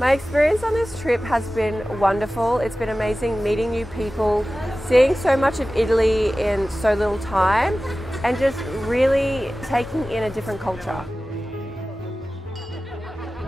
My experience on this trip has been wonderful. It's been amazing meeting new people, seeing so much of Italy in so little time, and just really taking in a different culture.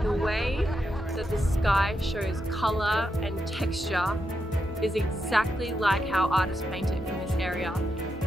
The way that the sky shows colour and texture is exactly like how artists paint it from this area.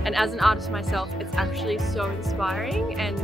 And as an artist myself, it's actually so inspiring and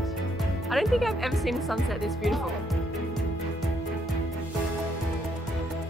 I don't think I've ever seen a sunset this beautiful.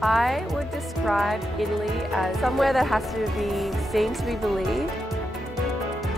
I would describe Italy as somewhere that has to be seen to be believed.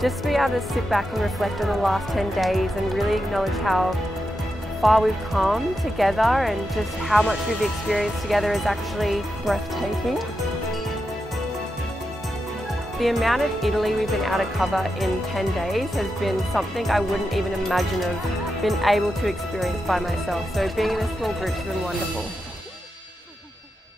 Just to be able to sit back and reflect on the last 10 days and really acknowledge how far we've come together and just how much we've experienced together is actually breathtaking. The amount of Italy we've been able to cover in 10 days has been something I wouldn't even imagine of been able to experience by myself. So being in a small group has been wonderful.